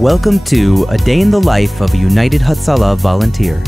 Welcome to A Day in the Life of a United Hatzalah volunteer.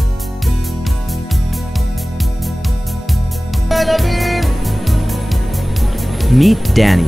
Meet Danny.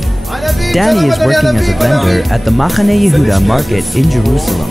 Danny is working as a vendor at the Machane Yehuda market in Jerusalem.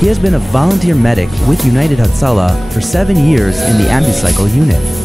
He has been a volunteer medic with United Hatzalah for seven years in the Ambucycle unit.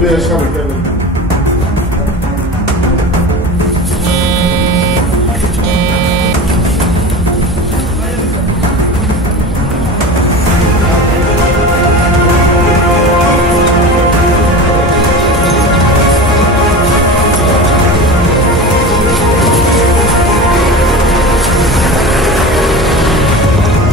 对下面盖个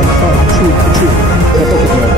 נכון, נכון, פשוט, פשוט. מתקת מאוד.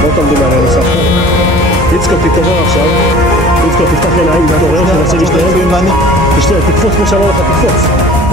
בואו תעמדו מעניין נוסף. יצקר תתעורר עכשיו. יצקר תפתח עיניים, תתעורר, תנסה להשתלב. תקפוץ כמו שאמר לך, תקפוץ.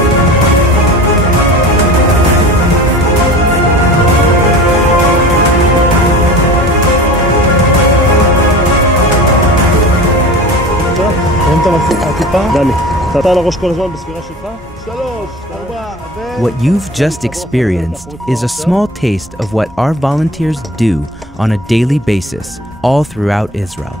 What you've just experienced is a small taste of what our volunteers do on a daily basis all throughout Israel.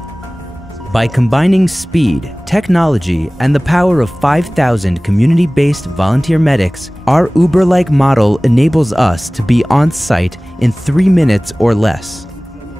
By combining speed, technology, and the power of 5,000 community based volunteer medics, our Uber like model enables us to be on site in three minutes or less.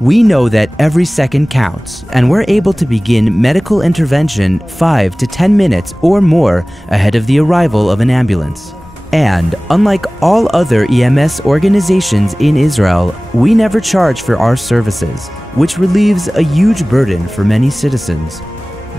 We know that every second counts, and we're able to begin medical intervention 5 to 10 minutes or more ahead of the arrival of an ambulance. And unlike all other EMS organizations in Israel, we never charge for our services, which relieves a huge burden for many citizens.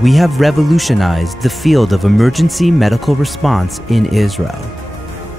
We have revolutionized the field of emergency medical response in Israel.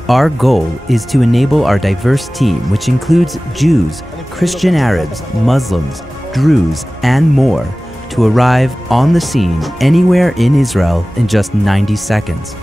Our goal is to enable our diverse team, which includes Jews, Christian Arabs, Muslims, Druze, and more, to arrive on the scene anywhere in Israel in just 90 seconds.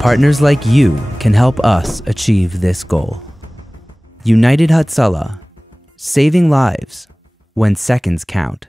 Partners like you can help us achieve this goal. United Hatzalah, saving lives when seconds count.